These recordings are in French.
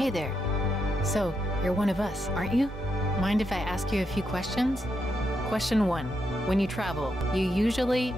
Hey there. So, you're one of us, aren't you? Mind if I ask you a few questions? Question one When you travel, you usually.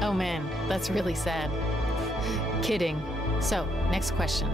Oh man, that's really sad. Kidding. So, next question.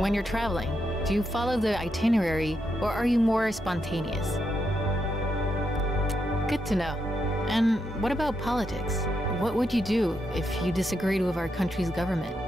When you're traveling, do you follow the itinerary or are you more spontaneous? Good to know. And what about politics? What would you do if you disagreed with our country's government?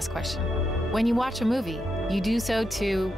Last question. When you watch a movie, you do so to.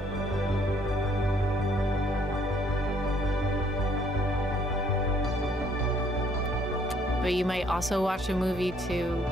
But you might also watch a movie to.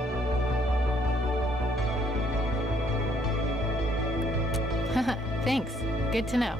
Thanks. Good to know.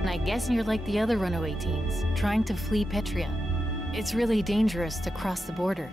And I guess you're like the other runaway teens, trying to flee Petria. It's really dangerous to cross the border.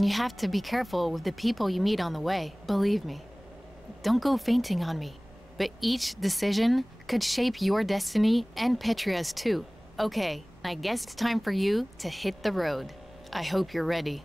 You have to be careful with the people you meet on the way, believe me. Don't go fainting on me. But each decision could shape your destiny and Petria's too. Okay, I guess it's time for you to hit the road. I hope you're ready.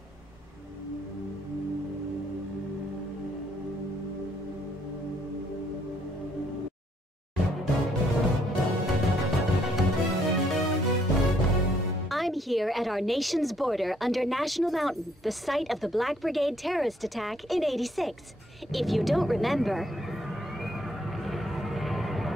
Here at our nation's border under National Mountain, the site of the Black Brigade terrorist attack in 86. If you don't remember,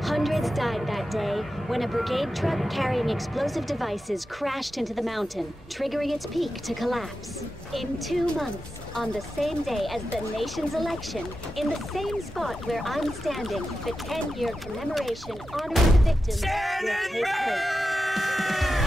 hundreds died that day when a brigade truck carrying explosive devices crashed into the mountain, triggering its peak to collapse. In two months, on the same day as the nation's election, in the same spot where I'm standing, the 10-year commemoration honoring the victims will take place.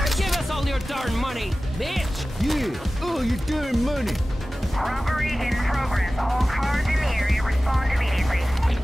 Give us all your darn money, bitch! Yeah, oh, you darn money. Robbery in progress. All cars in the area respond immediately.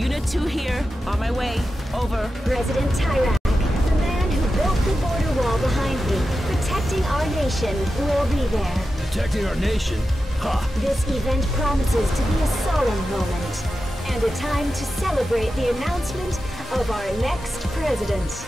Unit 2 here, on my way. Over. President Tyrak, the man who built the border wall behind me, protecting our nation, will be there. Protecting our nation? Ha! This event promises to be a solemn moment and a time to celebrate the announcement of our next president.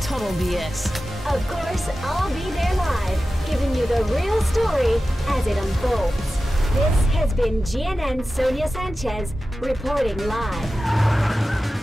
Total BS. Of course, I'll be there live, giving you the real story as it unfolds. This has been GNN Sonia Sanchez reporting live.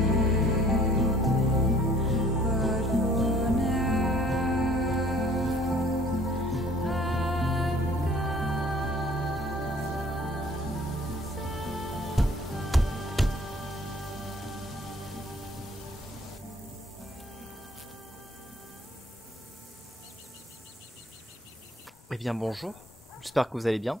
Bien bonjour, j'espère que vous allez bien.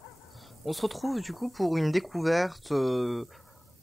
On se retrouve du coup pour une découverte euh,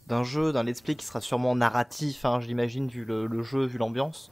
d'un jeu, d'un let's play qui sera sûrement narratif, hein, je l'imagine, vu le, jeu, vu l'ambiance,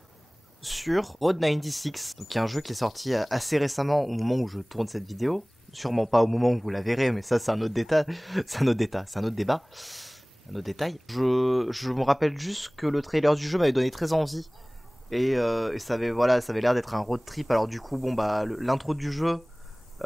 sur Road 96, donc qui un jeu qui est sorti euh, assez récemment au moment où je tourne cette vidéo. Sûrement pas au moment où vous la verrez, mais ça c'est un autre détail, c'est un autre détail, c'est un autre débat, un autre détail. Je, me rappelle juste que le trailer du jeu m'avait donné très envie. Et, euh, et ça avait voilà, ça avait l'air d'être un road trip. Alors du coup, bon bah l'intro du jeu,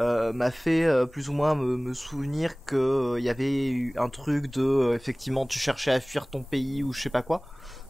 euh, m'a fait euh, plus ou moins me, souvenir que il y avait eu un truc de euh, effectivement tu cherchais à fuir ton pays ou je sais pas quoi.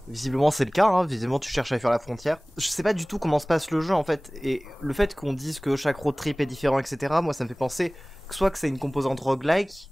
Visiblement c'est le cas, hein. visiblement tu cherches à fuir la frontière. Je sais pas du tout comment se passe le jeu en fait, et le fait qu'on dise que chaque road trip est différent, etc. Moi ça me fait penser que soit que c'est une composante roguelike,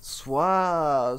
soit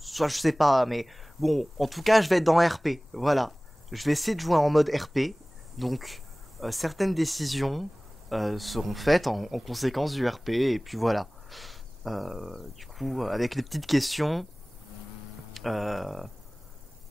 soit je sais pas, mais bon, en tout cas je vais être dans RP, voilà. Je vais essayer de jouer en mode RP, donc euh, certaines décisions euh, seront faites en, en conséquence du RP et puis voilà. Euh, du coup, avec les petites questions. euh,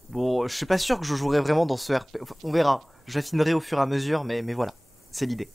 bon, je suis pas sûr que je jouerai vraiment dans ce RP. On verra. J'affinerai au fur et à mesure, mais, mais voilà. C'est l'idée.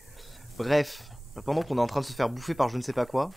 Bref, pendant qu'on est en train de se faire bouffer par je ne sais pas quoi,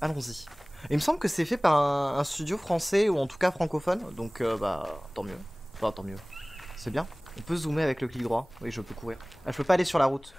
allons-y. Il me semble que c'est fait par un, studio français ou en tout cas francophone, donc bah tant mieux. Enfin, tant mieux. C'est bien. On peut zoomer avec le clic droit. Oui, je peux courir. Ah, je peux pas aller sur la route.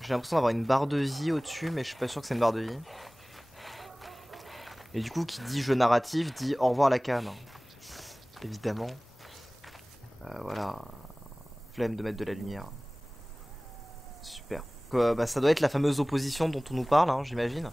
J'ai l'impression d'avoir une barre de vie au-dessus, mais je suis pas sûr que c'est une barre de vie. Et du coup, qui dit jeu narratif dit au revoir la cam. Évidemment. Euh, voilà. Flemme de mettre de la lumière. Super. Quoi, bah, ça doit être la fameuse opposition dont on nous parle, hein, j'imagine.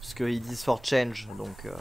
Parce qu'ils disent for change, donc euh,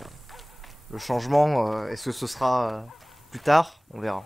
le changement, euh, est-ce que ce sera euh, plus tard? On verra.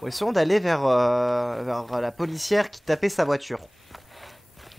Bon, essayons d'aller vers, euh, vers la policière qui tapait sa voiture.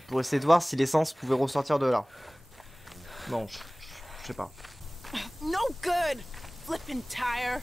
Pour essayer de voir si l'essence pouvait ressortir de là. Non, je, sais pas. No good! Flippin' tire.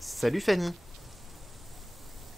Salut Fanny.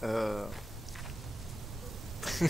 Euh...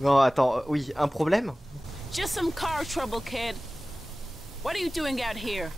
non, attends, euh, oui, un problème? Just some car trouble, kid. What are you doing out here?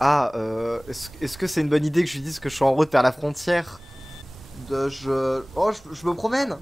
Ah, euh, est-ce est-ce que c'est une bonne idée que je lui dise que je suis en route vers la frontière? De, je... Oh, je, je me promène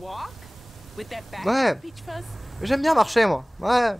Ouais. J'aime bien marcher, moi. Ouais.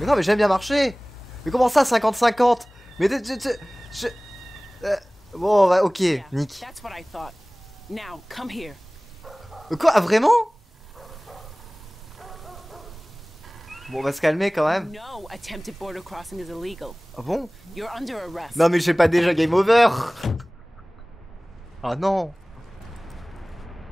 Mais non, mais j'aime bien marcher. Mais comment ça, 50-50 Mais je... euh, Bon, bah, ok, Nick. Quoi, ah, vraiment? Bon, on va se calmer quand même. Ah bon? Non mais j'ai pas déjà game over Ah non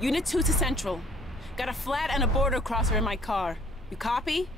Unit 2 to Central. Got a flat and a border crosser in my car. You copy?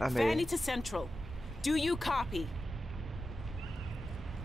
Ah Fanny mais... to Central. Do you copy?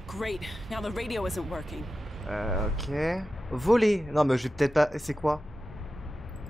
Great. Now the radio isn't working. Euh, ok... Voler Non mais j'ai peut-être pas... C'est quoi?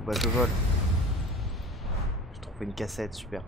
Bah je vole. J'ai trouvé une cassette, super.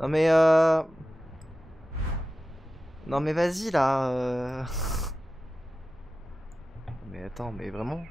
Non mais euh... Non mais vas-y là euh... Mais attends, mais vraiment?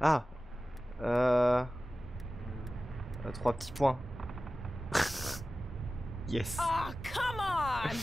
Ah Euh... euh, Trois petits points. yes. Oh, come on!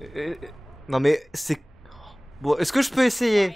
Euh, euh, Non mais c'est... Bon, est-ce que je peux essayer?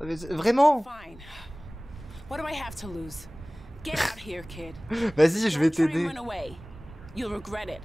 Euh, Vraiment? Vas-y, je vais t'aider. run away. You'll regret it.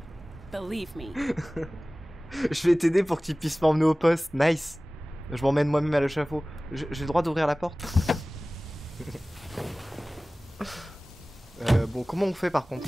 Believe me. Je vais t'aider pour que tu puisses m'emmener au poste. Nice. Je m'emmène moi-même à l'échafaud. J'ai le droit d'ouvrir la porte Euh, bon, comment on fait par contre?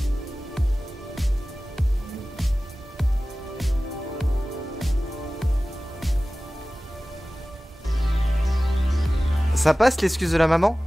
Ça passe l'excuse de la maman?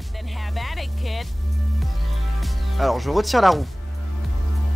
Alors, je retire la roue.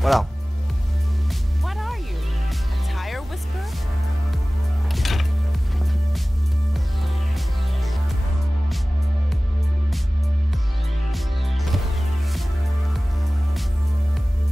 Voilà.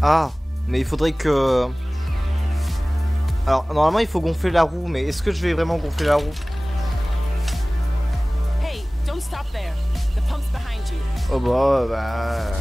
Ah, mais il faudrait que... Alors, normalement, il faut gonfler la roue, mais est-ce que je vais vraiment gonfler la roue Hey, don't stop there. The pump's behind you. Oh bah, bah...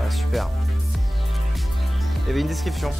Ah, super. Il y avait une description.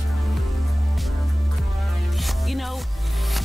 You know,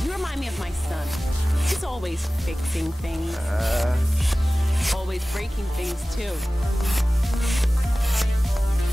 you remind me of my son. He's always fixing things. Always breaking things too.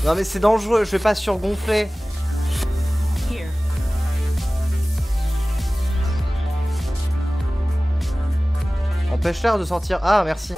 Non mais c'est dangereux, je vais pas surgonfler. Here, Empêche l'air de sortir. Ah, merci.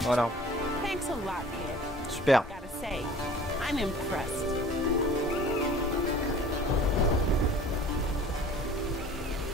Voilà, super.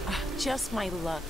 Ah, Just my luck.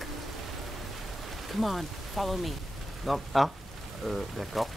Come on, follow me. Non, ah, euh, d'accord.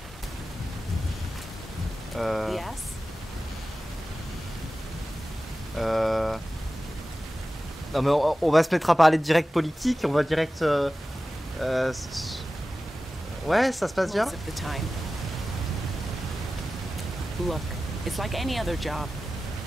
Euh, Yes? Euh... Non mais on, on va se mettre à parler direct politique, on va direct... Euh, euh, ouais, ça se passe bien. Look, it's like any other job.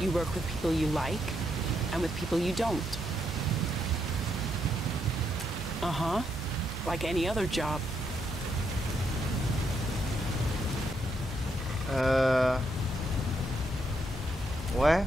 You work with people you like and with people you don't. Uh huh. Like any other job. Euh... Ouais.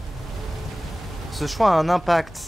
Ce choix a un impact.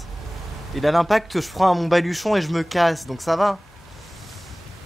Il a l'impact, je prends à mon baluchon et je me casse, donc ça va.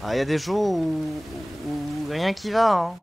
Ah, il y a des jours où, où rien qui va, hein.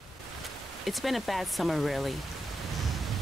It's been a bad summer, really.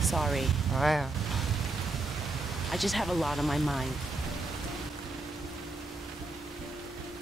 Sorry. Ouais. I just have a lot on my mind.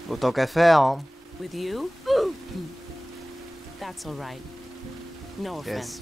Autant qu'à faire, hein. With you? That's alright. No Yes.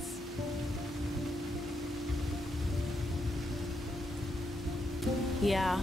Yeah,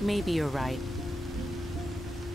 maybe you're right.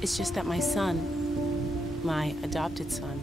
It's just that my son, my adopted son,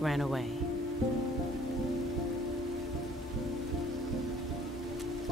ran away.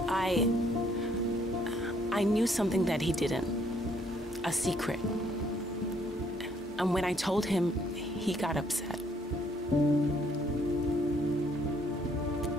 I. I knew something that he didn't. A secret. And when I told him, he got upset.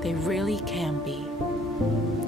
They really can be.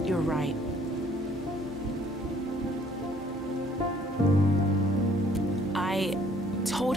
You're right.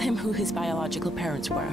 Him who his biological parents were.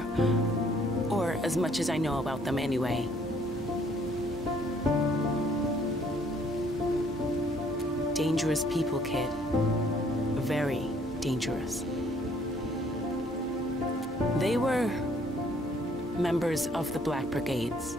Or as much as I know about them anyway. Dangerous people, kid. Very dangerous. They were members of the Black Brigades.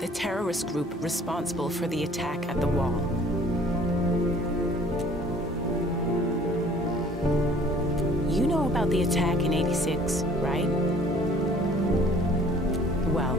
The terrorist group responsible for the attack at the wall. About the attack in 86, right? Well,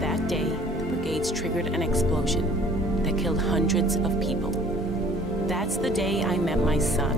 that day, the brigades triggered an explosion that killed hundreds of people. That's the day I met my son.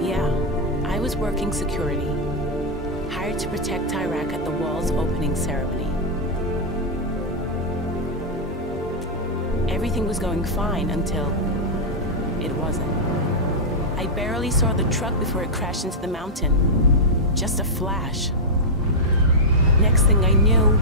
Yeah, I was working security, hired to protect Iraq at the wall's opening ceremony. Everything was going fine until wasn't. I barely saw the truck before it crashed into the mountain. Just a flash. Next thing I knew,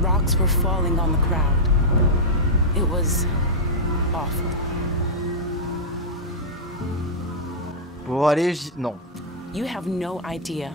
rocks were falling on the crowd. It was awful. Allez, j'y... Non. You have no idea.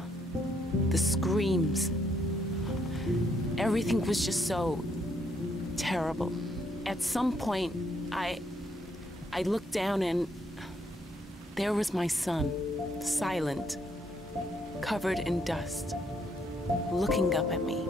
The screams. Everything was just so terrible. At some point, I I looked down and there was my son, silent, covered in dust, looking up at me.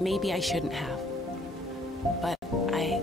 Maybe I shouldn't have. But I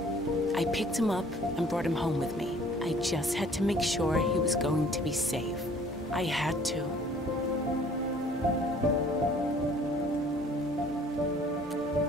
I picked him up and brought him home with me. I just had to make sure he was going to be safe. I had to.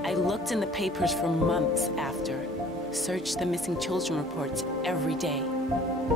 I looked in the papers for months after, searched the missing children reports every day.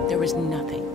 There was nothing.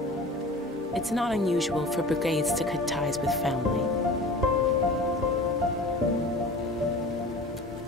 It's not unusual for brigades to cut ties with family.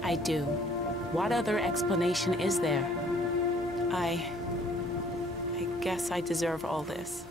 I do. What other explanation is there? I. I guess I deserve all this.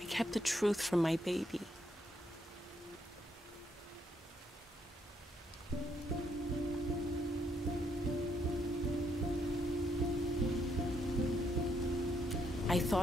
I kept the truth from my baby.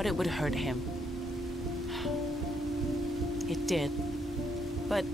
Thought it would hurt him. It did. But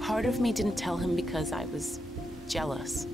part of me didn't tell him because I was jealous.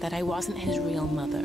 That I wasn't his real mother.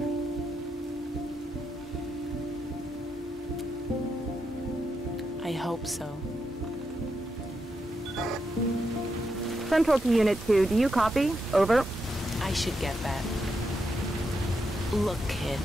I hope so. Central to Unit 2, do you copy? Over. I should get that. Look, kid.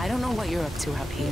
I don't know what you're up to out here.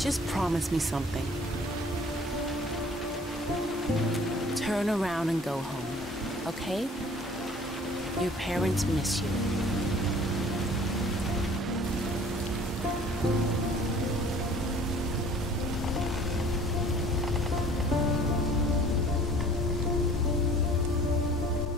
Just promise me something. Turn around and go home, okay? Your parents miss you.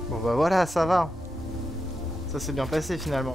Bon bah voilà, ça va. Ça s'est bien passé finalement.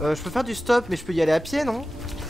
Euh, je peux faire du stop, mais je peux y aller à pied, non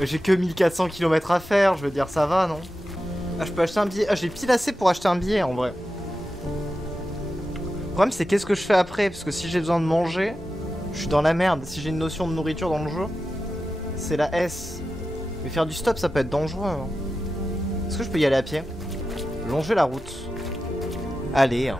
J'ai que 1400 km à faire, je veux dire, ça va, non Ah, je peux acheter un billet. Ah, j'ai pile assez pour acheter un billet, en vrai. Le problème, c'est qu'est-ce que je fais après Parce que si j'ai besoin de manger, je suis dans la merde. Si j'ai une notion de nourriture dans le jeu, c'est la S. Mais faire du stop, ça peut être dangereux. hein. Est-ce que je peux y aller à pied Longer la route. Allez. hein.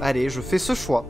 Allez, je fais ce choix.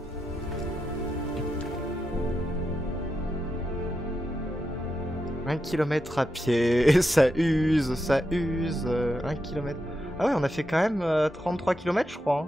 Un kilomètre à pied, ça use, ça use, euh, un kilomètre. Ah ouais, on a fait quand même euh, 33 km, je crois. hein.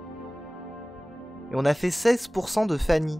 Et on a fait 16% de Fanny.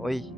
Oui.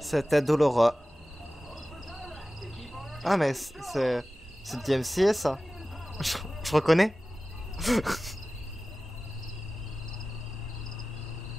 C'était douloureux. Ah mais c'est... C'est DMCA ça je reconnais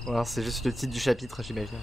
Voilà, c'est juste le titre du chapitre, j'imagine.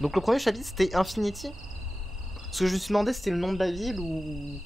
Donc le premier chapitre c'était Infinity? Parce que je me suis demandé c'était le nom de la ville ou...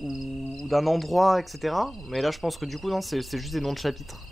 ou d'un endroit, etc. Mais là je pense que du coup non, c'est juste des noms de chapitres.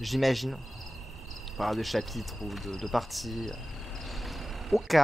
J'imagine. Enfin, des chapitres ou de, parties. Ok.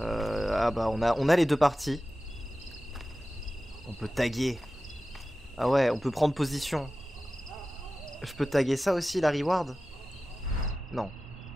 Euh, ah bah on a, on a les deux parties. On peut taguer. Ah ouais, on peut prendre position. Je peux taguer ça aussi, la reward Non.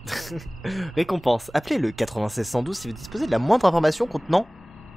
Récompense. Appelez le 9612 si vous disposez de la moindre information contenant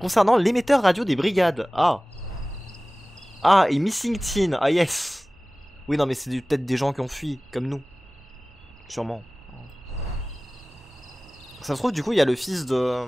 concernant l'émetteur radio des brigades. Ah. Ah, et Missing Teen. Ah yes. Oui, non, mais c'est peut-être des gens qui ont fui, comme nous. Sûrement. Ça se trouve, du coup, il y a le fils de...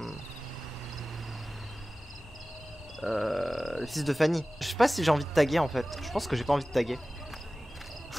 Euh, le fils de Fanny. Je sais pas si j'ai envie de taguer, en fait. Je pense que j'ai pas envie de taguer.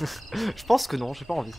Je pense que non, j'ai pas envie.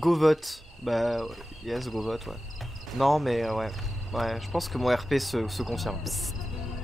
Go vote. Bah, yes, go vote, ouais. Non, mais euh, ouais. Ouais, je pense que mon RP se, se confirme.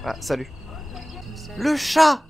Ah, salut. Le chat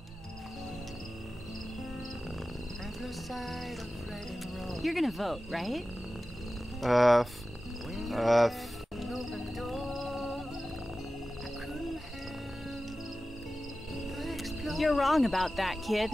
You're gonna vote, right? Euh... Euh... You're wrong about that, kid.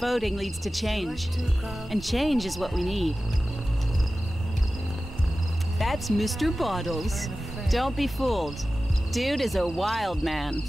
Voting leads to change. And change is what we need. That's Mr. Bottles. Don't be fooled. Dude is a wild man.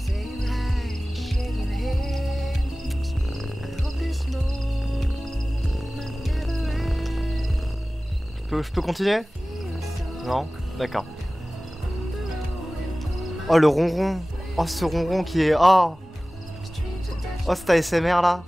Je peux, je peux continuer? Non? D'accord. Oh, le ronron Oh, ce ronron qui est... Oh Oh, cet ASMR là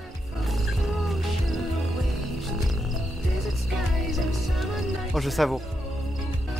Oh, je savoure.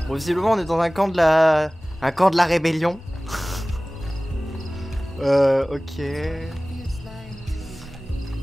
Bon, visiblement, on est dans un camp de la... Un camp de la rébellion. euh, ok...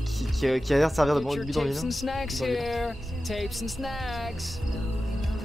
Qui, qui, qui a l'air de servir de bon. Tapes and snacks.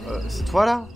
Euh, c'est toi là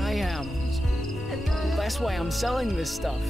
I am. That's why I'm selling this stuff.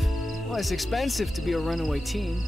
Well, it's expensive to be a runaway teen.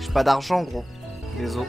J'ai pas d'argent, gros. Désolé.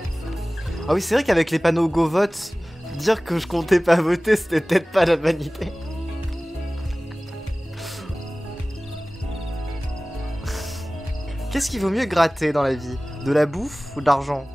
Ah oui, c'est vrai qu'avec les panneaux Go Vote, dire que je comptais pas voter, c'était peut-être pas la bonne idée. Qu'est-ce qui vaut mieux gratter dans la vie? De la bouffe ou de l'argent?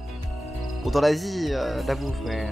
Bon, dans la vie, euh, de la bouffe, mais...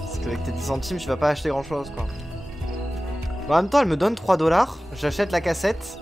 Parce qu'avec tes 10 centimes, tu vas pas acheter grand-chose, quoi. En même temps, elle me donne 3 dollars, j'achète la cassette,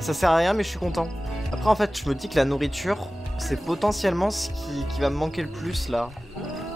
ça sert à rien, mais je suis content. Après, en fait, je me dis que la nourriture, c'est potentiellement ce qui, qui va me manquer le plus là.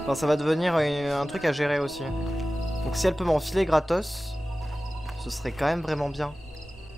Enfin, ça va devenir un, un truc à gérer aussi. Donc, si elle peut m'enfiler gratos, ce serait quand même vraiment bien.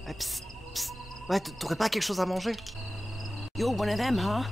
Eh, psst, psst. Ouais, t'aurais pas quelque chose à manger? You're one of them, huh?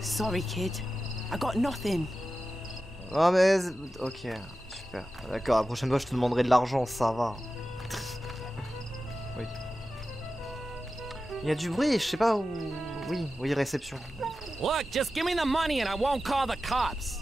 Sorry, kid. I got nothing. Ah, mais. Ok, super. D'accord, la prochaine fois, je te demanderai de l'argent, ça va. Il y a du bruit, je sais pas où. Oui, oui, réception. Look, just give me the money and I won't call the cops.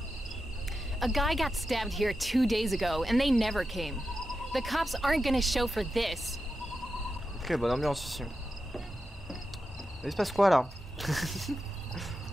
A guy got stabbed here two days ago, and they never came. The cops aren't gonna show for this. Ok, bonne ambiance ici. Mais il se passe quoi là?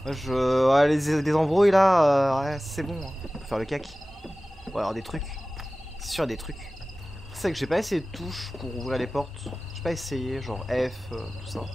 Je... ouais, les, les embrouilles là, euh, ouais, c'est bon. hein. On peut faire le cac. Va avoir des trucs. C'est sûr, des trucs. C'est que j'ai pas essayé de touche pour ouvrir les portes. J'ai pas essayé, genre F, euh, tout ça.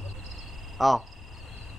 Ah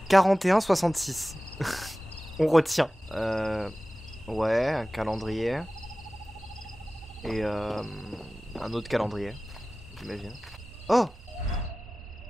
41-66. On retient. Euh... Ouais, un calendrier. Et euh... un autre calendrier, j'imagine. Oh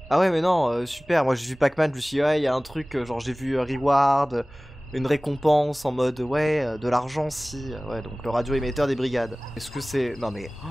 Ah ouais, mais non, super. Moi, j'ai vu Pac-Man, je me suis dit, ouais, il y a un truc, genre, j'ai vu Reward, une récompense en mode, ouais, de l'argent, si. Ouais, donc le radio-émetteur des brigades. Est-ce que c'est. Non, mais. oh,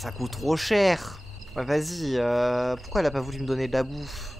ça coûte trop cher Ouais, vas-y, euh, pourquoi elle a pas voulu me donner de la bouffe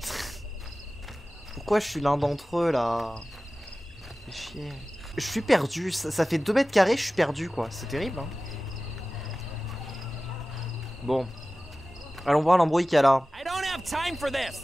Pourquoi je suis l'un d'entre eux, là Fais chier. Je suis perdu, ça, ça fait 2 mètres carrés, je suis perdu, quoi. C'est terrible, hein. Bon. Allons voir l'embrouille qu'il y a là. I don't have time for this.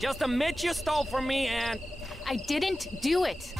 Just admit you stole from me and I didn't do it.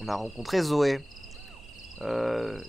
On a rencontré Zoé. Euh...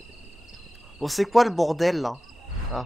Bon, c'est quoi le bordel là Ah.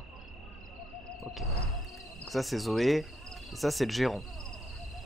Ok. Donc ça c'est Zoé. Et ça c'est le gérant.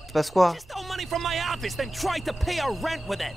Il se passe quoi Just stole money from my office, then tried to pay our rent with it.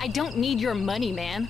I don't need your money, man.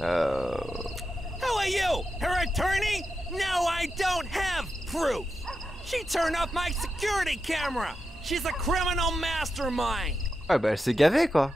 Euh... Who are you? Her attorney? No, I don't have proof. She turned off my security camera. She's a criminal mastermind. Ah bah elle s'est gavée quoi.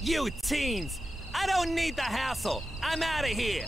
You teens, I don't need the hassle. I'm out of here.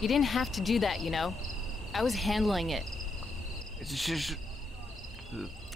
You didn't have to do that, you know. I was handling it. Je- je-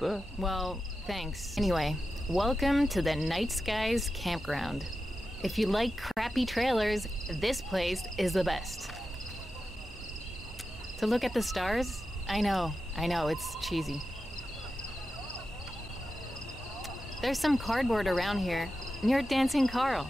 Euh, Well, thanks. Anyway, welcome to the Night Skies Campground. If you like crappy trailers, this place is the best. To look at the stars? I know, I know, it's cheesy. There's some cardboard around here near Dancing Carl.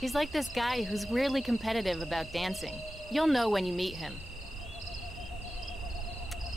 He's like this guy who's weirdly competitive about dancing. You'll know when you meet him.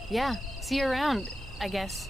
Yeah, see you around, I guess.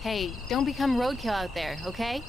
Hey, don't become roadkill out there, okay?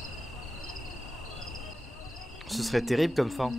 Ce serait terrible comme fin.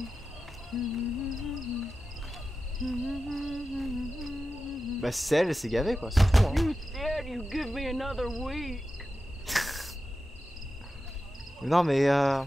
Bah c'est elle, elle s'est quoi, c'est tout. Hein. You said you give me another week. Non mais euh,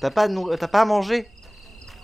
t'as pas, t'as pas à manger.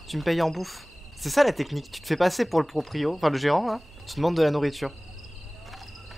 Tu me payes en bouffe. C'est ça la technique. Tu te fais passer pour le proprio, enfin le gérant. Tu demandes de la nourriture.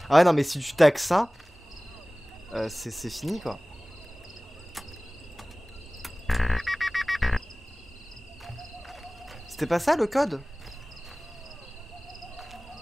Ah ouais non mais si tu taxes ça, euh, c'est fini quoi. C'était pas ça le code?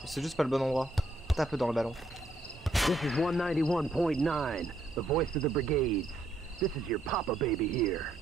C'est juste pas le bon endroit. Tape dans le ballon. This is 191.9, the voice of the brigades. This is your papa baby here.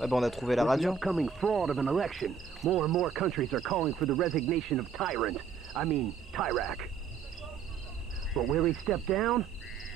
Ah bah on a trouvé la the radio. upcoming fraud of an election, more and more countries are calling for the resignation of Tyrant. I mean, Tyrak. But will he step down?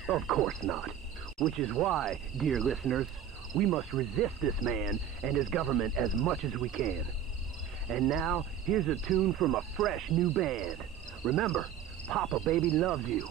Of course not. Which is why, dear listeners, we must resist this man and his government as much as we can. And now, here's a tune from a fresh new band. Remember, Papa Baby loves you.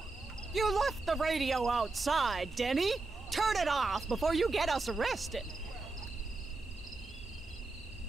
You left the radio outside, Denny. Turn it off before you get us arrested.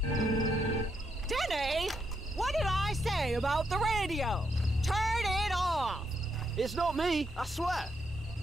Denny, what did I say about the radio? Turn it off. It's not me, I swear.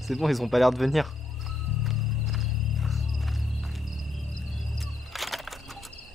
C'est bon, ils ont pas l'air de venir.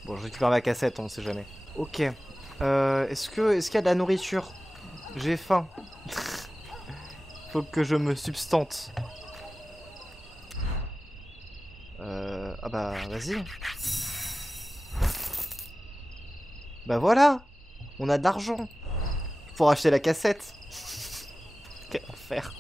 Bon, je récupère ma cassette, on sait jamais. Ok. Euh, est-ce que, est-ce qu'il y a de la nourriture? J'ai faim. Faut que je me substante. Euh, ah bah, vas-y. Bah voilà On a de l'argent Pour acheter la cassette Quel enfer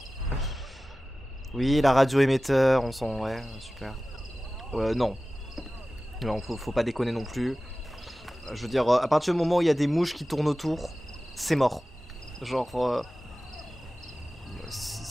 Oui, la radio émetteur, on s'en... Ouais, super. Euh, non. Non, faut, faut pas déconner non plus. Je veux dire, euh, à partir du moment où il y a des mouches qui tournent autour, c'est mort. Genre... euh,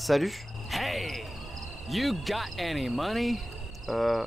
Salut Hey, you got any money? Euh...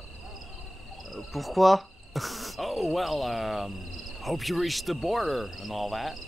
euh, Pourquoi? Oh, well, um, hope you reached the border and all that.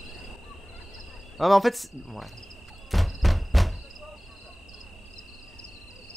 Ah mais en fait... Ouais.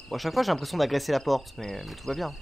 Bon, à chaque fois j'ai l'impression d'agresser la porte, mais, mais tout va bien.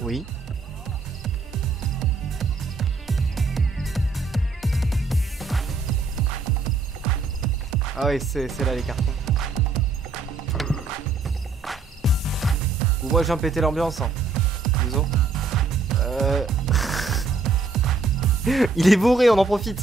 Oui. Ah oui, c'est là les cartons. Ou moi je viens péter l'ambiance. Hein. Désolé. Euh... Il est bourré, on en profite.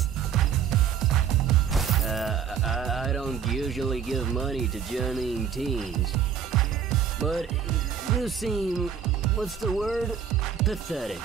Uh, I don't usually give money to journeying teens. But you seem, what's the word? Pathetic.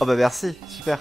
Oh bah merci, super.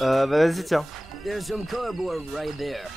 Euh, bah vas-y tiens. There's some cardboard right there.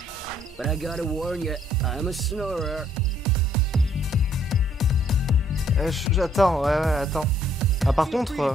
But I gotta warn you, I'm a snorer. Euh, J'attends, ouais ouais, attends. Ah par contre, euh,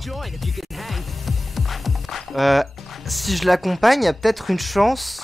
euh, si je l'accompagne, il y a peut-être une chance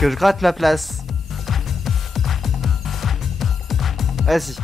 que je gratte ma place. Vas-y.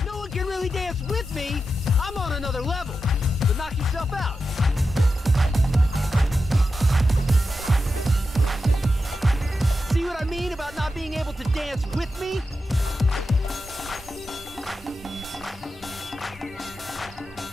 To dance with me?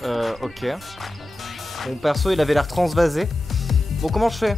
Euh, ok. Mon perso, il avait l'air transvasé. Bon, comment je fais?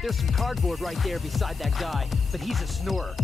There's some cardboard right there beside that guy, but he's a snorer.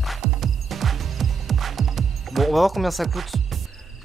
Bon, on va voir combien ça coûte.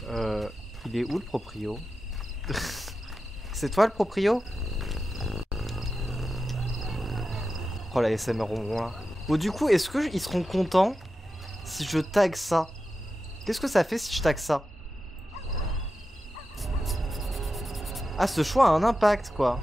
Euh, il est où le proprio? C'est toi le proprio? Oh la SMR ronron là. Bon, du coup, est-ce que ils seront contents si je tag ça? Qu'est-ce que ça fait si je tag ça? Ah, ce choix a un impact quoi.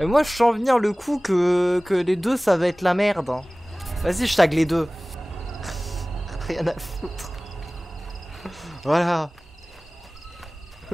Et moi, je sens venir le coup que, que les deux ça va être la merde. hein. Vas-y, je tag les deux. Rien à foutre. Voilà.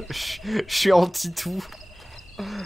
Je suis anti-tout.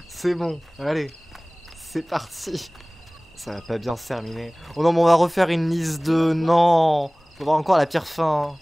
C'est bon, allez. C'est parti. Ça va pas bien se terminer. Oh non, mais on va refaire une liste de... Non On va voir encore la pire fin.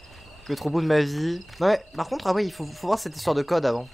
Le trop beau de ma vie. Non mais, par contre, ah oui, il faut, faut voir cette histoire de code avant.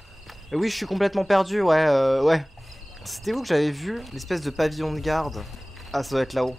Et oui, je suis complètement perdu, ouais, euh, ouais. C'était où que j'avais vu l'espèce de pavillon de garde Ah, ça doit être là-haut.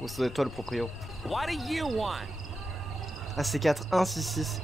Ou ça doit être toi le proprio. What do you want? Ah, c'est 4, 1, 6, 6.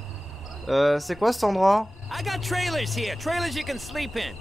Euh, c'est quoi cet endroit? I got trailers here, trailers you can sleep in.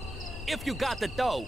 If you got the dough.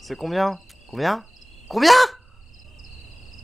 C'est combien Combien Combien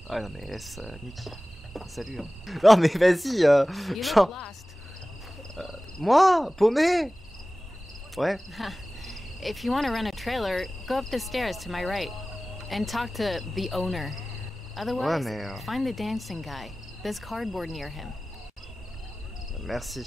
Ah non mais laisse euh, Nick. Salut. hein. Non mais vas-y. Euh, genre, lost. moi, paumé. Ouais. If you want to rent a trailer, go up the stairs to my right and talk to the owner. Otherwise, mais, euh, find the dancing guy. There's cardboard near him. Merci.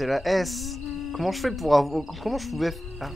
C'est la S. Comment je fais pour avoir... Comment je pouvais... Ah.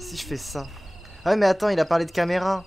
Si je fais ça. Ah ouais, mais attends, il a parlé de caméra.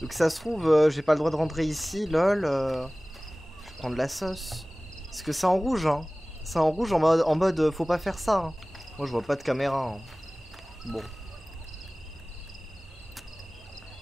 Donc ça se trouve, euh, j'ai pas le droit de rentrer ici, lol. euh, Je vais prendre la sauce. Parce que c'est en rouge, hein. C'est en rouge en mode, en mode euh, faut pas faire ça. hein. Moi je vois pas de caméra. hein. Bon.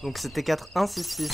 Donc c'était 4, 1, 6, 6.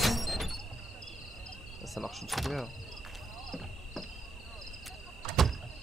Ça marche tout mieux. hein.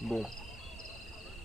Bon.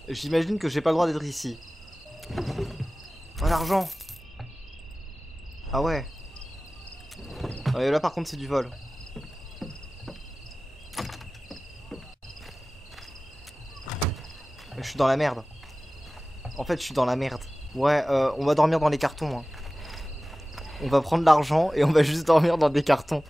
J'imagine que j'ai pas le droit d'être ici. Oh l'argent Ah ouais. Ah, et là par contre c'est du vol. Je suis dans la merde. En fait je suis dans la merde. Ouais, euh, on va dormir dans les cartons. hein. On va prendre l'argent et on va juste dormir dans des cartons.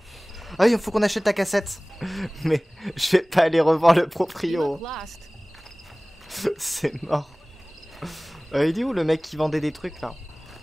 Ah oui, il faut qu'on achète la cassette. Mais je vais pas aller revoir le proprio. C'est mort. Euh, il est où le mec qui vendait des trucs là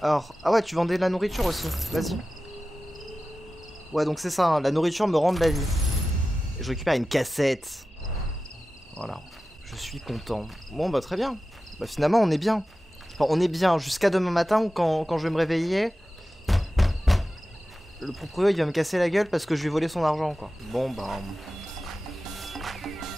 Alors, ah ouais, tu vendais de la nourriture aussi. Vas-y. Ouais, donc c'est ça, hein, la nourriture me rend de la vie. Et je récupère une cassette. Voilà. Je suis content. Bon, bah très bien. Bah finalement, on est bien. Enfin, on est bien jusqu'à demain matin ou quand, quand je vais me réveiller. Le propriétaire il va me casser la gueule parce que je ai volé son argent, quoi. Bon, bah.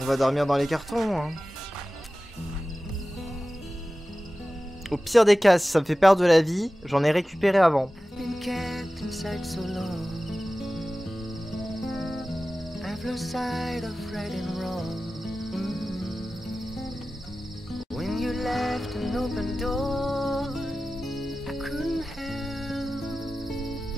On va dormir dans les cartons, hein. Au pire des cas, si ça me fait perdre de la vie, j'en ai récupéré avant.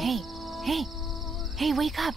Hey, hey, hey, wake up.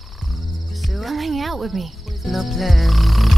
Come hang out with me. with no plan.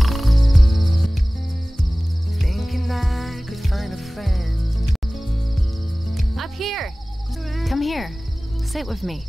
Sit with me.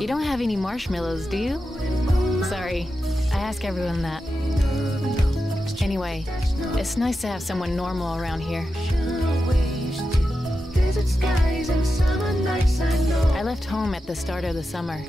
You don't have any marshmallows, do you? Sorry, I ask everyone that. Anyway, it's nice to have someone normal around here. I left home at the start of the summer.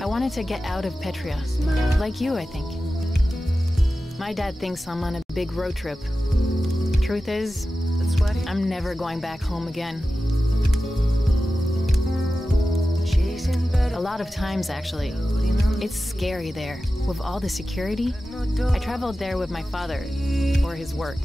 I wanted to get out of Petria. Like you, I think. My dad thinks I'm on a big road trip. Truth is, I'm never going back home again. A lot of times, actually. It's scary there. With all the security. I traveled there with my father for his work.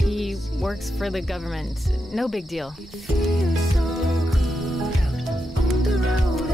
He works for the government. No big deal.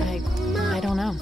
I I don't know.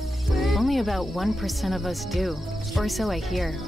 Only about 1% of us do, or so I hear.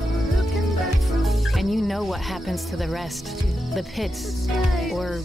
And you know what happens to the rest. The pits, or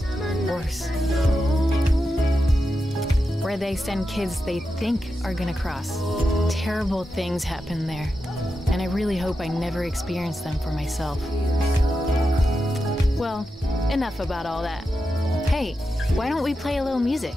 worse. Where they send kids they think are gonna cross. Terrible things happen there, and I really hope I never experience them for myself. Well, enough about all that. Hey, why don't we play a little music?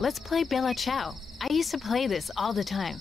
Let's play Bella Ciao. I used to play this all the time.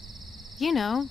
You know.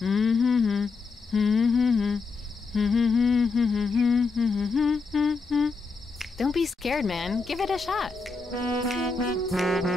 Mm-hmm. Mm-hmm. Mm-hmm. Don't be scared, man. Give it a shot.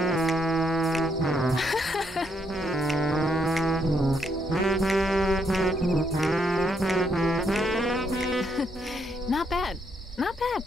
Not bad. Not bad.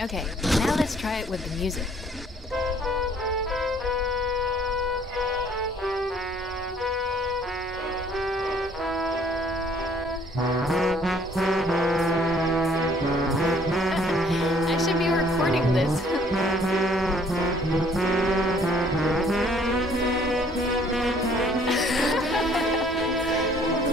Okay, now let's try it with the music.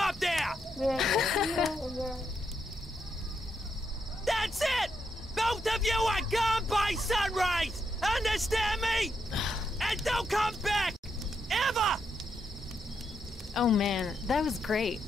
Up there! That's it! Both of you are gone by sunrise! Understand me? And don't come back! Ever! Oh man, that was great.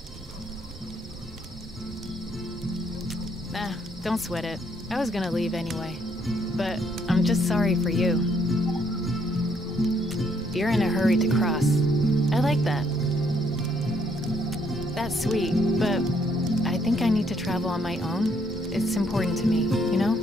Nah, don't sweat it. I was gonna leave anyway. But I'm just sorry for you. You're in a hurry to cross. I like that. That's sweet, but I think I need to travel on my own. It's important to me, you know?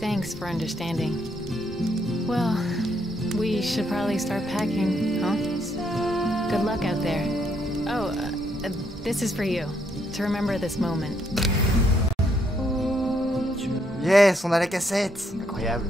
Thanks for understanding. Well, we should probably start packing, huh? Good luck out there. Oh, uh, this is for you. To remember this moment. Yes, on a la cassette Incroyable.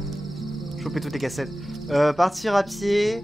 Choper toutes les cassettes. Euh, partir à pied.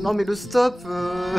Non mais le stop. euh,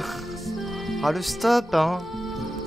Ah le stop hein.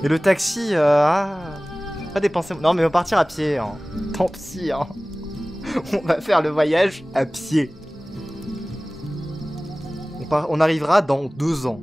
Et le taxi. euh, Ah. Pas dépenser. Non mais on partir à pied. Hein. Tant pis hein. On va faire le voyage à pied. On, on arrivera dans deux ans.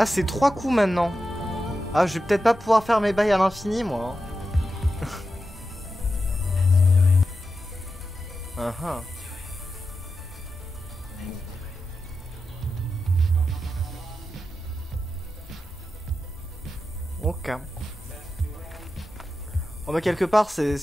Ah, c'est trois coups maintenant. Ah, je vais peut-être pas pouvoir faire mes bails à l'infini, moi. hein. Ah ah. Ok. Oh, mais quelque part, c'est.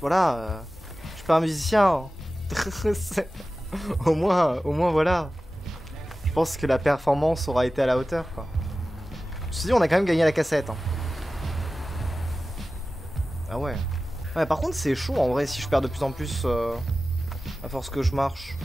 Voilà. euh, Je suis pas un musicien. C'est- au moins, au moins, voilà. Je pense que la performance aura été à la hauteur, quoi. Je dit, on a quand même gagné la cassette. hein. Ah ouais. Par contre, c'est chaud en vrai si je perds de plus en plus euh, à force que je marche.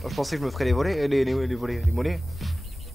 Moi, je pensais que je me ferais les volets, les, volets, les mollets.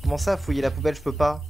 Comment ça, fouiller la poubelle, je peux pas?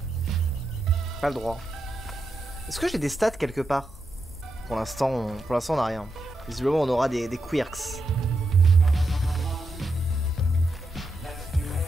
Pas le droit. Est-ce que j'ai des stats quelque part? Pour l'instant, on- n'a rien. Visiblement, on aura des quirks.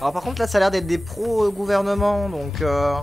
Alors par contre là ça a l'air d'être des pros euh, gouvernement donc euh,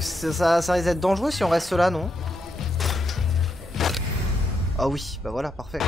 ça, ça risque d'être dangereux si on reste là non? Ah oui bah voilà parfait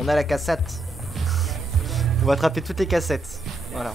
On a la cassette On va attraper toutes les cassettes Voilà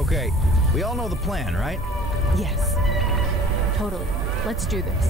Okay, we all know the plan, right? Yes. Totally. Let's do this.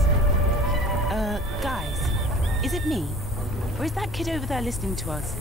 Uh, guys, is it me? Or is that kid over there listening to us?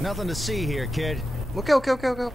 Nothing to see here, kid. Ok ok ok ok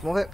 Je m'en vais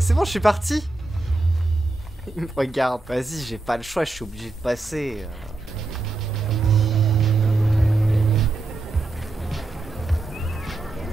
C'est bon je suis parti Il me regarde. Vas-y, j'ai pas le choix, je suis obligé de passer.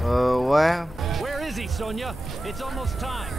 Euh, ouais. Where is he, Sonia? It's almost time.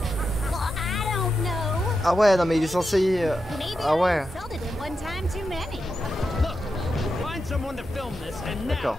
Well, I don't know. Ah ouais, non mais il est censé... euh, Maybe Ah ouais. I insulted him one time too many. Look, find someone to film this, and now D'accord.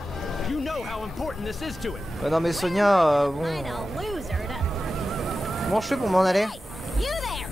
You know how important this is to him. Ouais, non mais Sonia, euh, bon... Comment je fais pour m'en aller You there!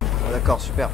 Ah, D'accord, super.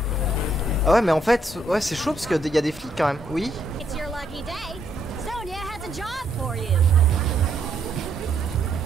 Ah ouais, mais en fait, ouais, c'est chaud parce qu'il y a des flics quand même. Oui It's your lucky day. Sonia has a job for you.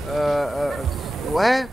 Euh... euh ouais.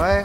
Ouais.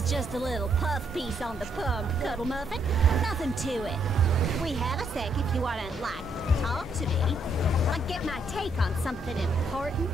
Is just a little puff piece on the pump, Cuddle Muffin. Nothing to it. We have a sec if you wanna, like, talk to me. Like, get my take on something important.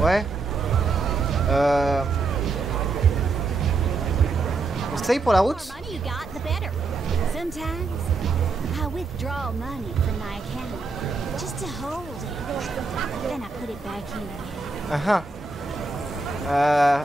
Ouais. Euh... On se paye pour la route The more money you got, the better. Sometimes I withdraw money from my account just to hold it. Then I put it back in again. Ah ah. Euh...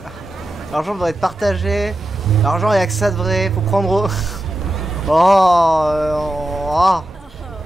L'argent devrait être partagé. L'argent est que ça de vrai. Faut prendre... au- oh, euh, oh, Oh,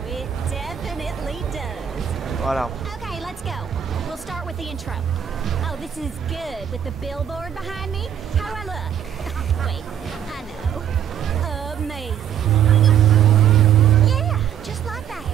it definitely does. Voilà. Okay, let's go. We'll start with the intro. Oh, this is good with the billboard behind me. How do I look? Wait, I know. Amazing. Yeah, just like that.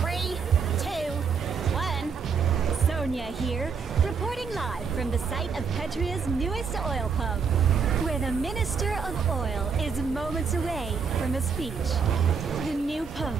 Three, two, one. Sonia here, live from the site of Petria's newest oil pump, where the Minister of Oil is moments away from a speech. The new pump,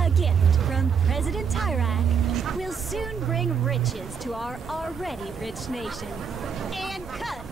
a gift from President Tyrak, will soon bring riches to our already rich nation. And cut.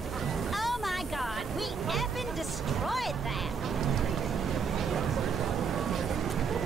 Oh my god, we effing destroyed that.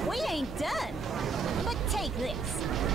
We ain't done. But take this.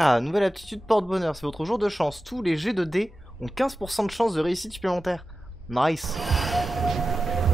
Ah, nouvelle aptitude porte-bonheur. C'est votre jour de chance. Tous les G de D ont 15% de chance de réussite supplémentaire. Nice.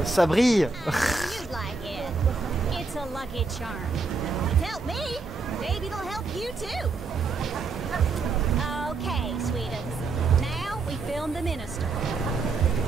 Ça brille. You'd like it. It's a lucky charm. It helped me. Maybe it'll help you too. Okay, sweetums. Now we film the minister.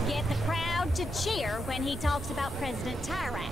Get the crowd to cheer when he talks about President Tyrak.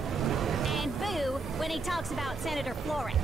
And boo when he talks about Senator Flores.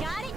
Got it?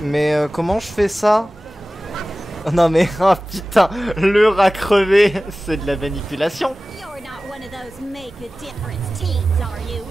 Mais euh, comment je fais ça? Non mais, ah putain, le rat crevé, c'est de la manipulation. You're not one of those make a difference teens, are you?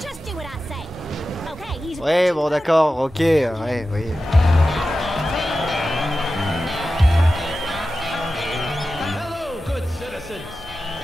Just do what I say. Okay, he's Ouais, bon d'accord, ok, ouais, oui. Hello, good citizens.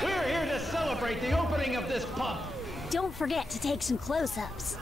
We're here to celebrate the opening of this pump. Don't forget to take some close-ups.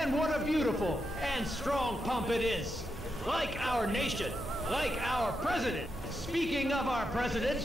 And what a beautiful and strong pump it is. Like our nation, like our president. Speaking of our president,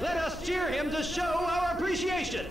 let us cheer him to show our appreciation.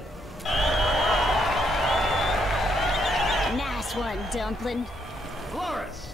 Nice one, Dumpling. Flores.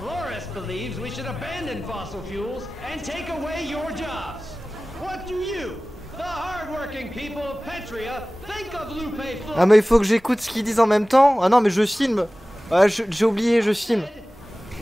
Flores believes we should abandon fossil fuels and take away your jobs. What do you, the hardworking people of Petria, think of Lupe Flores? Ah mais il faut que j'écoute ce qu'ils disent en même temps. Ah non mais je filme. Ah, j'ai oublié, je filme.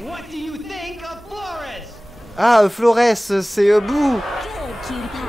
What do you think of Flores? Ah, euh, Flores, c'est euh, pie.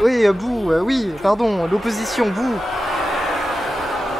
Oui, euh, Boo, euh, oui, pardon, l'opposition, Boo.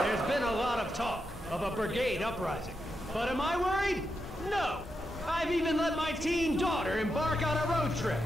There's been a lot of talk of a brigade uprising. But am I worried? No. I've even let my teen daughter embark on a road trip.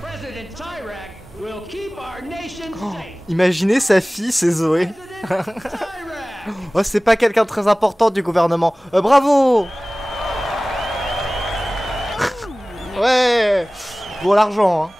President Tyrak will keep our nation safe. Imaginez sa fille, c'est Zoé. Oh, c'est pas quelqu'un de très important du gouvernement. Euh, bravo Ouais Bon, l'argent, hein.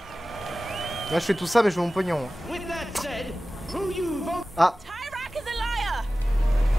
Là, je fais tout ça, mais je veux mon pognon. hein. With that said, who you vote Ah, Tyrak is a liar!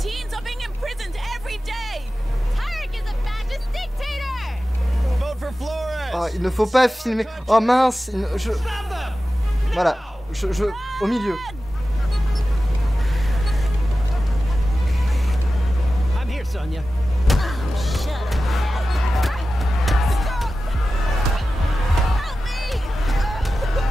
Teens are being imprisoned every day! Tyrak is a fascist dictator! Vote for Flores. oh, il ne faut pas filmer. Oh mince, il ne- je... Voilà, je, je... Au milieu.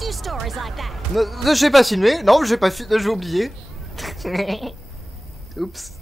Do stories like that. Ne, ne, j'ai pas filmé. Non, j'ai pas filmé. J'ai oublié. Oups.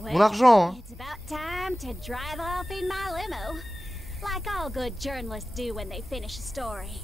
Mon argent. Hein. It's about time to drive off in my limo. Like all good journalists do when they finish a story.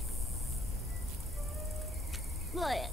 Look,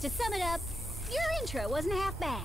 to sum it up, your intro wasn't half bad.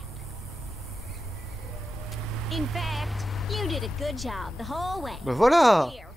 In fact, you did a good job the whole way. Bah voilà. Here,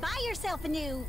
buy yourself a new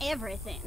everything.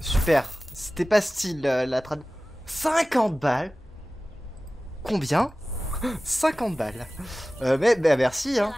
Super. C'était pas style euh, la trad. 50 balles Combien? 50 balles. Euh, mais bah, merci hein.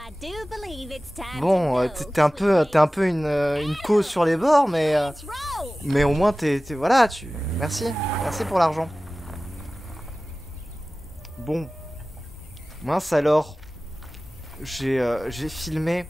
Bon, euh, t'es un peu, t'es un peu une, une cause sur les bords, mais euh, mais au moins t'es, t'es- voilà, tu, merci, merci pour l'argent. Bon, mince alors, j'ai, euh, filmé.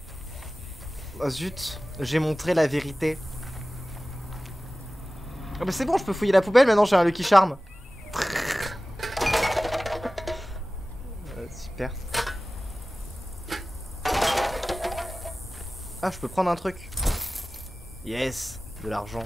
Oh, zut, j'ai montré la vérité. Ah bah c'est bon, je peux fouiller la poubelle maintenant, j'ai un Lucky Charm. Euh, super. Ah, je peux prendre un truc. Yes, de l'argent.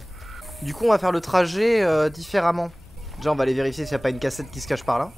Du coup, on va faire le trajet euh, différemment. Déjà, on va aller vérifier s'il n'y a pas une cassette qui se cache par là.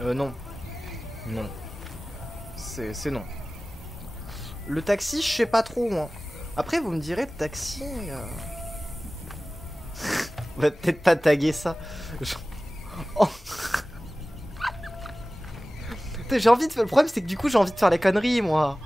Euh, non. Non. C'est non. Le taxi, je sais pas trop, moi. Après, vous me direz, taxi... euh, on va peut-être pas taguer ça. Oh. J'ai envie de. Le problème, c'est que du coup, j'ai envie de faire les conneries, moi.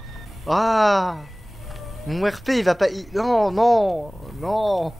Ah Mon RP, il va pas... Non, non, non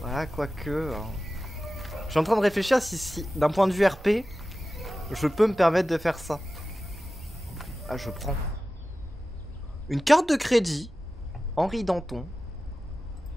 Voilà, quoique... hein. Je suis en train de réfléchir si, si d'un point de vue RP, je peux me permettre de faire ça. Ah, je prends. Une carte de crédit. Henri Danton.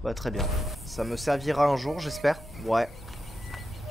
Bah, très bien. Ça me servira un jour, j'espère. Ouais.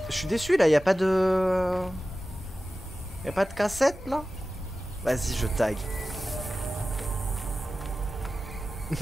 Je suis déçu, là, y a pas de... Y a pas de cassette, là? Vas-y, je tag.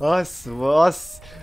oh,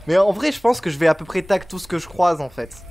Mais en vrai, je pense que je vais à peu près tag tout ce que je croise, en fait.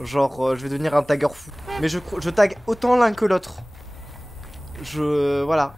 Genre, euh, je vais devenir un tagueur fou. Mais je, je tag autant l'un que l'autre. Je... Voilà.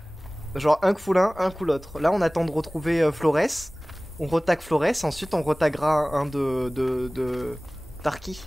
Genre, un coup l'un, un coup l'autre. Là, on attend de retrouver euh, Flores. On retag Flores, ensuite on retaguera un de... de... de... Tarki.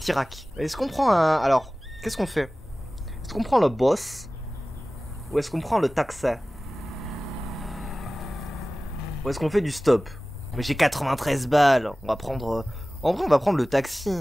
Tirak. Est-ce qu'on prend un... Alors, qu'est-ce qu'on fait? Est-ce qu'on prend le boss? Ou est-ce qu'on prend le taxi Ou est-ce qu'on fait du stop? Mais j'ai 93 balles. On va prendre... En vrai, on va prendre le taxi.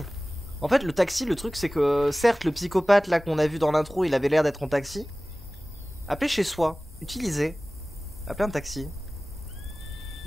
En fait, le taxi, le truc, c'est que... Certes, le psychopathe, là, qu'on a vu dans l'intro, il avait l'air d'être en taxi. Appelez chez soi. Utilisez. Appelez un taxi.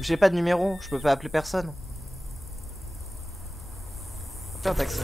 J'ai pas de numéro, je peux pas appeler personne. Appelez un taxi.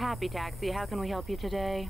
Happy Taxi, how can we help you today?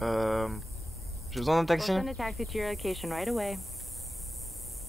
Euh... J'ai besoin d'un taxi.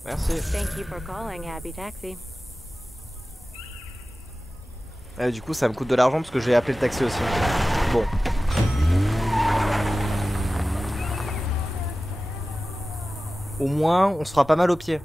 Merci. Thank you for calling Happy Taxi. Ah, du coup, ça me coûte de l'argent parce que j'ai appelé le taxi aussi. Bon. Au moins, on se fera pas mal aux pieds.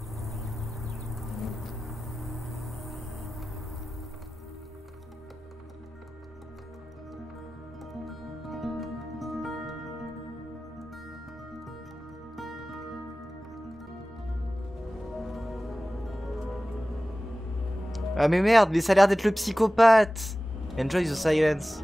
Ah mais merde, mais ça a l'air d'être le psychopathe. Enjoy the silence.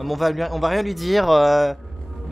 On va, on va rien lui dire. euh,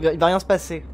il va- rien se passer.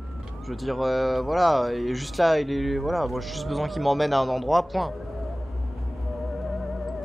Je veux dire, euh, voilà, il est juste là, il est, voilà, moi j'ai juste besoin qu'il m'emmène à un endroit, point.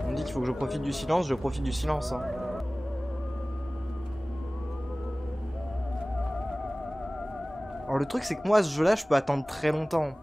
On me dit qu'il faut que je profite du silence, je profite du silence. hein. Alors le truc c'est que moi ce jeu là je peux attendre très longtemps.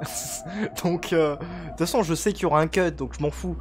donc euh, de toute façon je sais qu'il y aura un cut donc je m'en fous.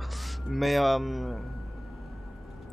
Mais euh,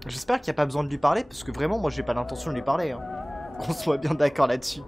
j'espère qu'il n'y a pas besoin de lui parler parce que vraiment moi j'ai pas l'intention de lui parler. hein. Qu'on soit bien d'accord là-dessus.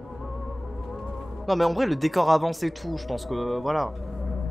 Non mais en vrai le décor avance et tout, je pense que voilà.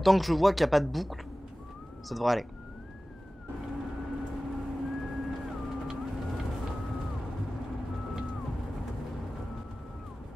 Tant que je vois qu'il n'y a pas de boucle, ça devrait aller.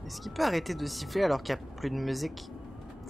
Est-ce qu'il peut arrêter de siffler alors qu'il n'y a plus de musique?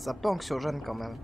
Un peu anxiogène quand même.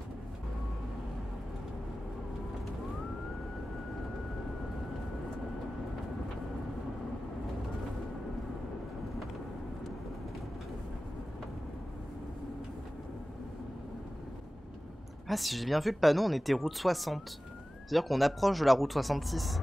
Ah, si j'ai bien vu le panneau, on était route 60. C'est-à-dire qu'on approche de la route 66.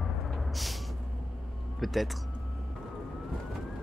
Peut-être.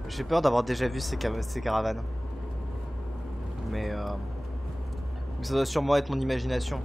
J'ai peur d'avoir déjà vu ces, ces caravanes. Mais, euh... ça doit sûrement être mon imagination.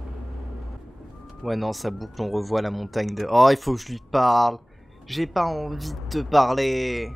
Ouais, non, ça boucle, on revoit la montagne de... Oh, il faut que je lui parle. J'ai pas envie de te parler.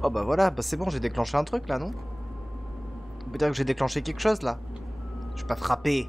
Oh bah voilà, bah c'est bon, j'ai déclenché un truc là, non? On peut dire que j'ai déclenché quelque chose là. Je vais pas frapper.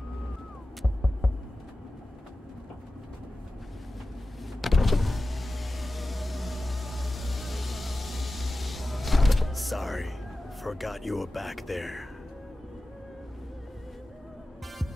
Forgot you were back there.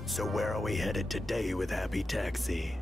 So where are we headed today with Happy Taxi?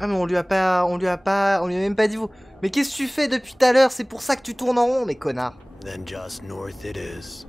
Ah mais on lui a pas, on lui a pas, on lui a même pas dit vous. Mais qu'est-ce que tu fais depuis tout à l'heure? C'est pour ça que tu tournes en rond, mais connard. Then just north it is.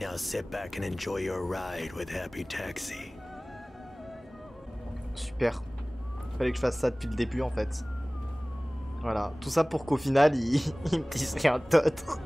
Now sit back and enjoy your ride with Happy Taxi. Super. Fallait que je fasse ça depuis le début en fait. Voilà, tout ça pour qu'au final il, me dise rien d'autre.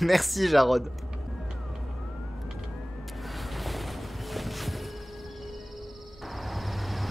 Merci Jarod.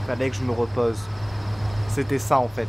Fallait que je me repose. C'était ça en fait.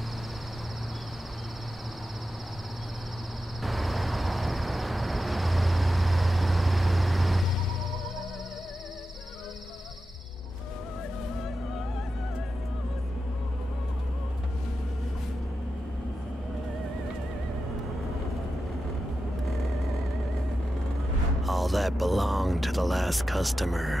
Customer.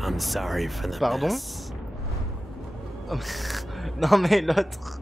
I'm sorry for the Pardon? mess. non mais l'autre.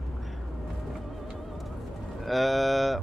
Euh...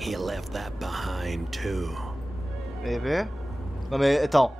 He left that behind too. Eh ben... Non mais attends.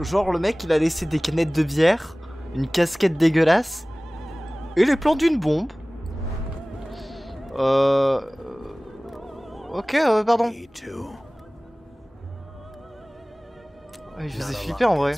Genre le mec il a laissé des canettes de bière, une casquette dégueulasse, et les plans d'une bombe. Euh... Ok, euh, pardon. Il faisait Not a flipper en vrai.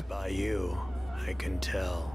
I can tell.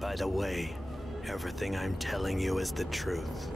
By the way, everything I'm telling you is the truth.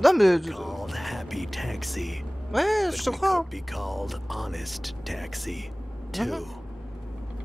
Non mais... Called Happy Taxi. Ouais, je te crois. be called Honest Taxi, too.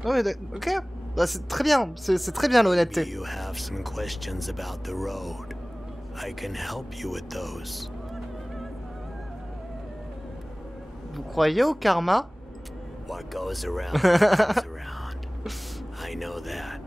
Non mais ok. Bah, c'est très bien, c'est c'est très bien l'honnêteté. You have some questions about the road. I can help you with those. Vous croyez au karma? What goes around comes around. I know that.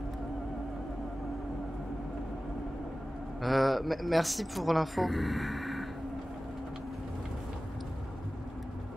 Euh, me- merci pour l'info.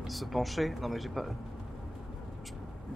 Se pencher Non mais j'ai pas...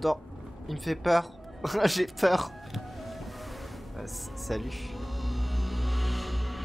Non, il me fait peur. j'ai peur. Euh, salut.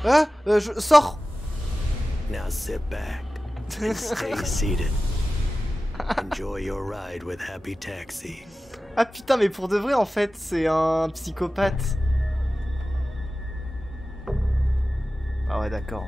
Ah euh, je... Sors Now sit back and stay seated. Enjoy your ride with Happy Taxi. Ah putain mais pour de vrai en fait c'est un psychopathe. Ah ouais d'accord.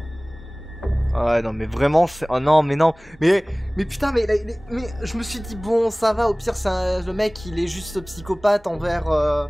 Ah ouais non mais vraiment c'est... Oh non mais non. Mais, mais putain mais, mais je me suis dit bon ça va au pire c'est un- le mec il est juste psychopathe envers... euh,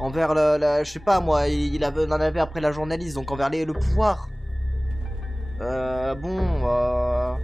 Envers la... Je sais pas moi, il en avait après la journaliste donc envers les, le pouvoir. Euh bon... Euh...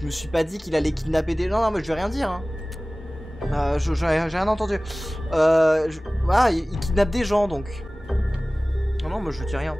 Je me suis pas dit qu'il allait kidnapper des... Non non mais je vais rien dire hein. Euh, j'ai rien entendu. Euh, je- ah, il, il kidnappe des gens donc. Non, non, moi je dis rien.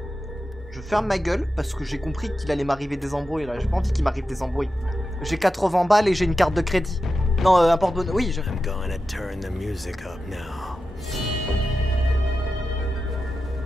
Je ferme ma gueule parce que j'ai compris qu'il allait m'arriver des embrouilles là. J'ai pas envie qu'il m'arrive des embrouilles. J'ai 80 balles et j'ai une carte de crédit. Non, euh, un porte-bonheur. Oui, je. I'm gonna turn the music up now.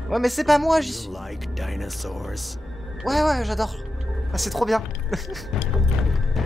Ouais, mais c'est pas moi, j'y suis. You like dinosaurs? Ouais, ouais, j'adore. Ah, c'est trop bien.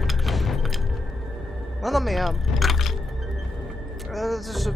non, non, mais. Euh... euh, je-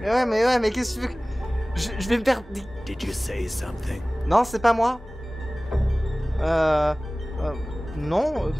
Mais ouais, mais ouais, mais qu'est-ce que tu veux que. Je, je vais me perdre. Did you say something? Non, c'est pas moi. Euh. euh, non. euh,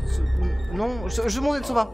non. Je, je vais monter de Soma.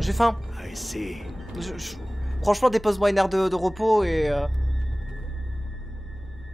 J'ai faim. I see. Je- je- franchement, dépose-moi une aire de, de repos et. Euh,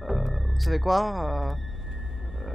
euh, vous savez quoi Euh,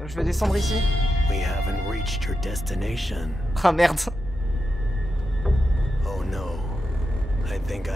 euh, Je vais descendre ici. We haven't reached your destination. Ah merde.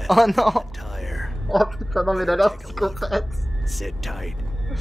Oh non. tire. Oh putain, non, mais là, là, psychopathe. Sit tight,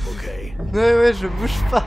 okay? Ouais, ouais, je bouge pas.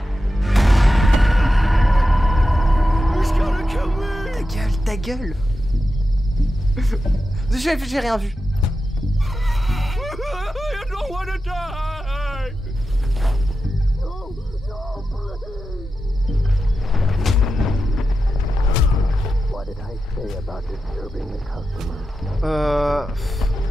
Ta gueule, ta gueule. J'ai j'ai rien vu. I don't want to die! Euh.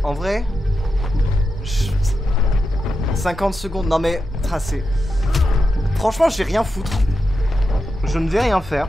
En vrai. je- 50 secondes. Non mais. Tracé. Franchement, j'ai rien foutre. Je ne vais rien faire.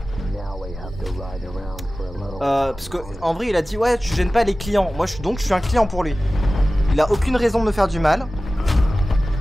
Euh, parce que en vrai, il a dit ouais, tu gênes pas les clients. Moi, je suis donc je suis un client pour lui. Il a aucune raison de me faire du mal.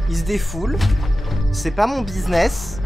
Il se défoule. C'est pas mon business.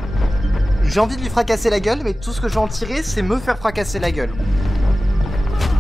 J'ai envie de lui fracasser la gueule, mais tout ce que je vais en tirer, c'est me faire fracasser la gueule.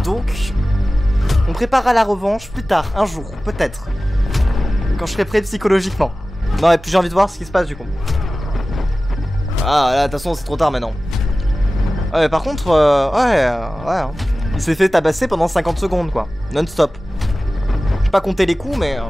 Donc, on préparera la revanche plus tard, un jour, peut-être. Quand je serai prêt psychologiquement. Non, et puis j'ai envie de voir ce qui se passe du coup. Ah, là, de toute façon, c'est trop tard maintenant. Ouais, par contre, euh, ouais, euh, ouais. hein. Il s'est fait tabasser pendant 50 secondes, quoi. Non-stop. Je vais pas compter les coups, mais... euh,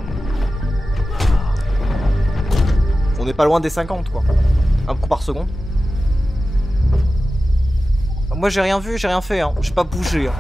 On n'est pas loin des 50, quoi. Un coup par seconde. Moi, j'ai rien vu, j'ai rien fait, hein. J'ai pas bougé. hein.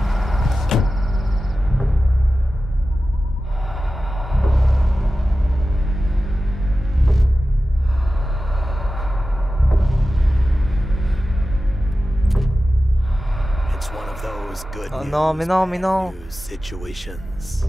Non, mais non, mais non. news situations.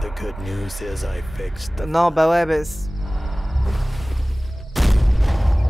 The good news is I fixed the Non, bah ouais, bah...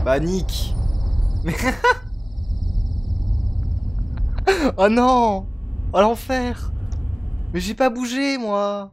Bah, Nick. Mais... oh non Oh l'enfer Mais j'ai pas bougé, moi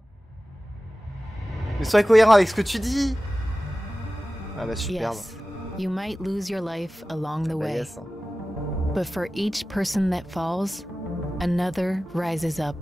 Mais sois cohérent avec ce que tu dis Ah bah superbe. Yes, you might lose your life along the Bah way. yes. But for each person that falls, another rises up.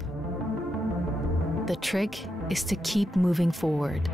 The trick is to keep moving forward.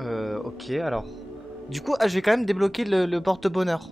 Euh, ok, alors. Du coup, ah, j'ai quand même débloqué le, le porte-bonheur.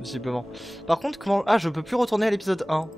Visiblement. Par contre, comment... Ah, je peux plus retourner à l'épisode 1.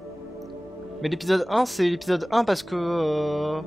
Mais l'épisode 1, c'est l'épisode 1 parce que... euh,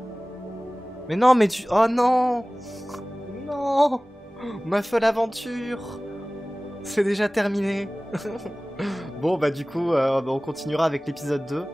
Mais non, mais tu... Oh non Non Ma folle aventure C'est déjà terminé. bon, bah du coup, euh, bah, on continuera avec l'épisode 2.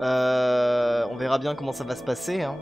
Euh, on verra bien comment ça va se passer. Hein.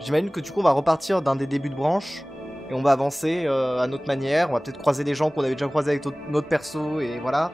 J'imagine que du coup on va repartir d'un des débuts de branche et on va avancer euh, à notre manière. On va peut-être croiser des gens qu'on avait déjà croisés avec notre- perso et voilà.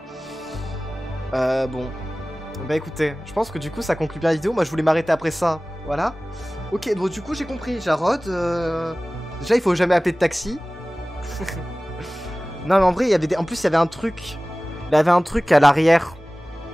Bon. Bah écoutez, je pense que du coup ça conclut bien la vidéo. Moi je voulais m'arrêter après ça. Voilà. Ok, bon du coup j'ai compris. Jarod, euh, déjà il faut jamais appeler de taxi. non mais en vrai, il y avait des... en plus il y avait un truc. Il y avait un truc à l'arrière.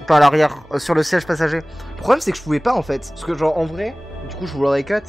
Pas à l'arrière, euh, sur le siège passager. Le problème c'est que je pouvais pas en fait. Parce que genre en vrai, du coup je vous l'aurais cut.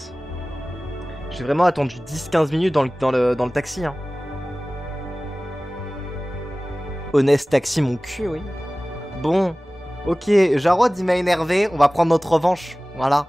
J'ai vraiment attendu 10-15 minutes dans le, dans le, dans le taxi. Hein. Honest taxi, mon cul, oui. Bon, ok, Jarod il m'a énervé, on va prendre notre revanche, voilà.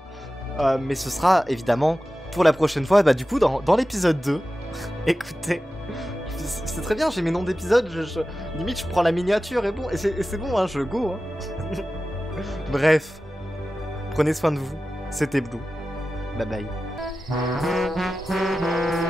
Euh, mais ce sera évidemment pour la prochaine fois, bah du coup dans, dans l'épisode 2. Écoutez, c'est très bien, j'ai mes noms d'épisodes, je, limite je prends la miniature et bon, et c'est bon, hein, je go. Hein. Bref, prenez soin de vous, c'était Blue. Bye bye.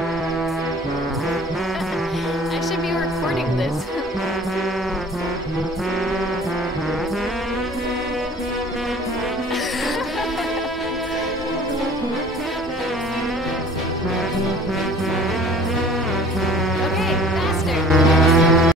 I should be recording this.